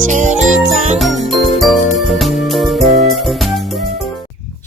เชอรี่จัง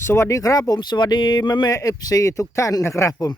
สวัสดีครับผม สวัสดีแม่แม่เอฟซีทุกท่านนะครับผม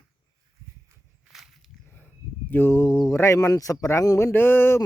อยู่ไร่มันสับปรังเหมือนเดิม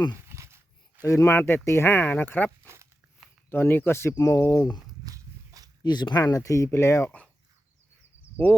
ตื่นมาแต่ตีห้านะครับ ตอนนี้ก็สิบโมงยี่สิบห้านาทีไปแล้ว โอ้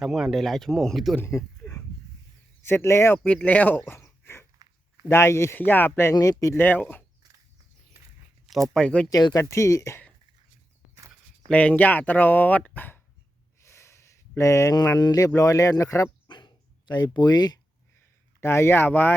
ทำงานได้หลายชั่วโมงอยู่ตัวนี้ เสร็จแล้วปิดแล้ว ได้หญ้าแปลงนี้ปิดแล้ว ต่อไปก็เจอกันที่ แปลงหญ้าตลอด แปลงมันเรียบร้อยแล้วนะครับ ใส่ปุ๋ยไดายหญ้าไว้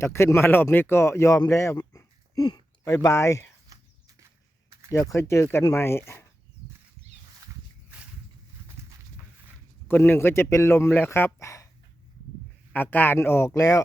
จะขึ้นมารอบนี้ก็ยอมแล้วบายบาย เดี๋ยวค่อยเจอกันใหม่ คนหนึ่งก็จะเป็นลมแล้วครับ อาการออกแล้ว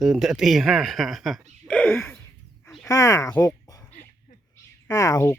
ตื่นแต่ตีห้าห้าหกห้าหก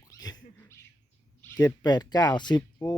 เจ็ดแปดเก้าสิบโอ้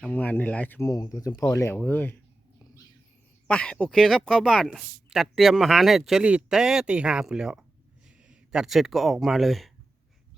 ทำงานในหลายชั่วโมงตัวจนพอแล้วเฮ้ยไปโอเคครับเข้าบ้าน จัดเตรียมอาหารให้เชอรี่แต่ตีห้าไปแล้ว จัดเสร็จก็ออกมาเลย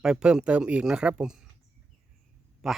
ไปเพิ่มเติมอีกนะครับผมไป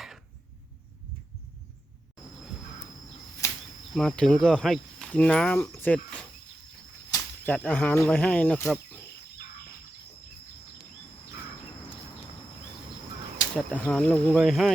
มาถึงก็ให้กินน้ำเสร็จ จัดอาหารไว้ให้นะครับ จัดอาหารลงไว้ให้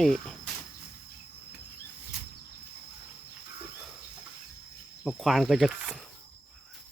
มาควานก็จะ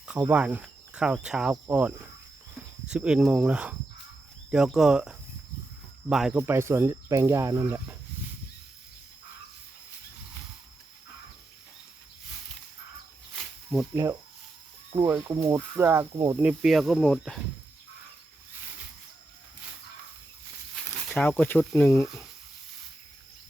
เข้าบ้านข้าวเช้าก่อนสิบเอ็ดโมงแล้ว เดี๋ยวก็บ่ายก็ไปสวนแปลงหญ้านั่นแหละ หมดแล้ว กล้วยก็หมดรากก็หมดนี่เปียก็หมด เช้าก็ชุดหนึ่ง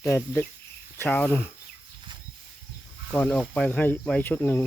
แต่ดึกเช้านึงก่อนออกไปให้ไว้ชุดหนึ่ง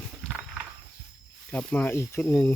กลับมาอีกชุดหนึ่ง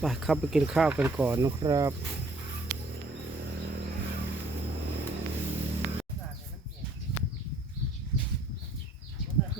ไปครับไปกินข้าวกันก่อนนะครับ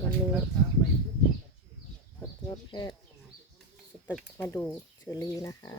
วันนี้สัตวแพทย์สตึกมาดูเชอรี่นะคะ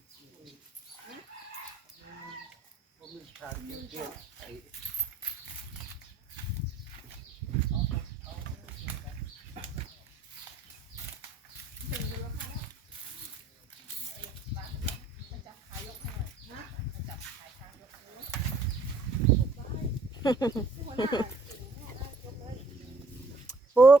ปุ๊ก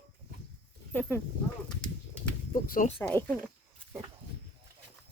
ปุ๊กสงสัย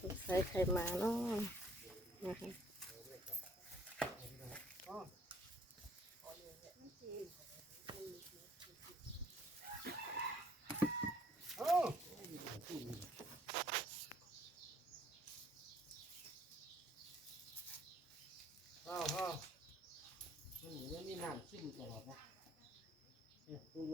สงสัยใครมาเนาะนะคะ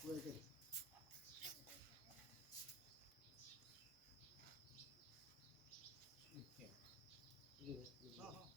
铺在这里。好。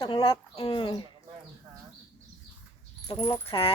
ต้องล็อกอืมต้องล็อกขา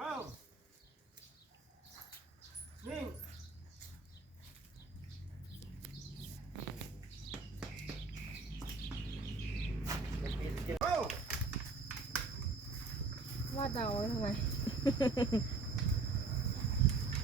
อ้าวนิ่งเอ้า ว่าเดาไว้ทำไม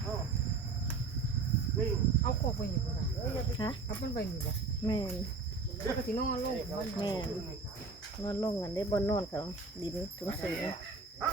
เอ้านิ่งเอาขอกไปอยู่บ่ล่ะฮะเอามันไปอยู่บ่แม่นแล้วก็สินอนลงของมันแม่นนอนลงกันได้บนนอนเขาดินสูงสูงเอ้า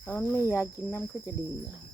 เขาไม่อยากกินน้ำก็จะดีเอ้าอั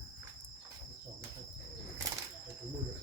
นนี้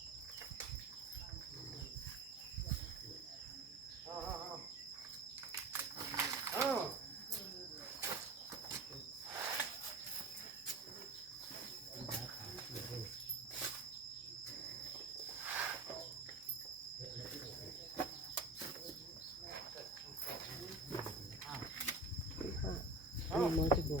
มันสิบ่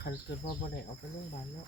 คันเกิดว่าบ่ได้เอาไปโรงพยาบาลเนาะ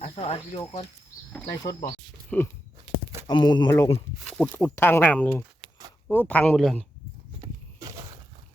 อะซออัดวิดีโอก่อน ไล่สดบ่เอามูลมาลง อุดอุดทางน้ำเลยโอ้พังหมดเลย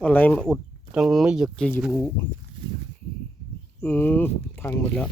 อะไรมาอุดยังไม่อยากจะอยู่ อืมพังหมดแล้ว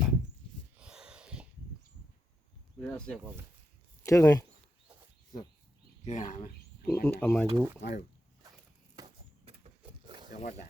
เรือเสียบเอาเชื่อไงเกี่ยหาไหมเอามาอยู่มาดูจังหวัดไหน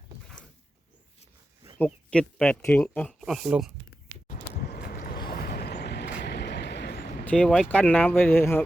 หกเจ็ดแปดเข่งเอะอะลงเท ไว้กั้นน้ำไว้เลยครับ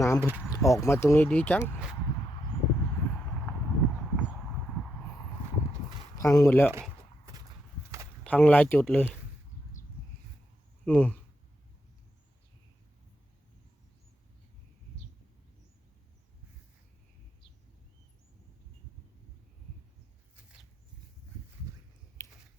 น้ำออกมาตรงนี้ดีจัง พังหมดแล้ว พังหลายจุดเลยนู่น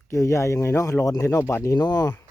เกี่ยวยายังไงเนาะร้อนเทนอบาดนี้เนาะ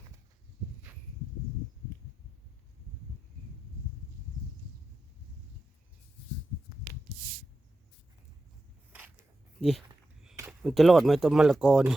จะรอดไหมต้นมะละกอนี่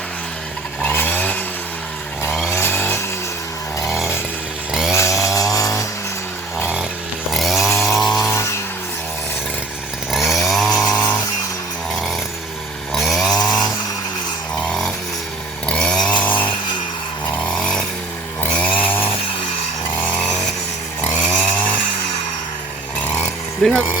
ดึงครับ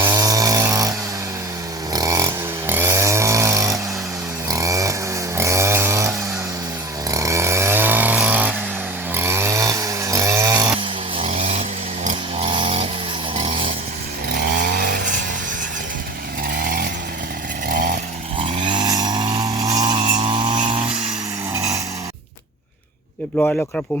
รียบร้อยแล้วครับผม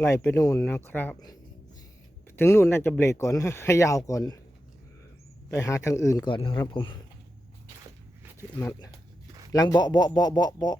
ไล่ไปนู่นนะครับ ถึงนู่นน่าจะเบรกก่อนให้ยาวก่อน ไปหาทางอื่นก่อนนะครับผมมันหลังเบาะเบาะเบาะเบาะเบาะ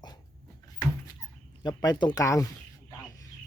จะไปตรงกลาง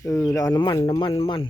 เออแล้วเอาน้ำมันน้ำมันน้ำมัน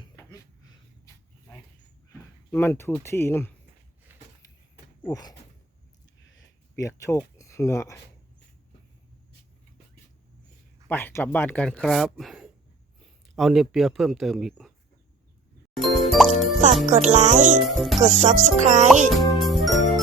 น้ำมันทูที่น้ำอู้เปียกโชกเหงื่อ ไปกลับบ้านกันครับ เอาเนเปียเพิ่มเติมอีก ฝากกดไลค์ กด Subscribe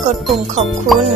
กดปุ่มขอบคุณ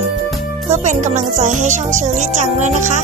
เพื่อเป็นกำลังใจให้ช่องเชอรี่จังด้วยนะคะ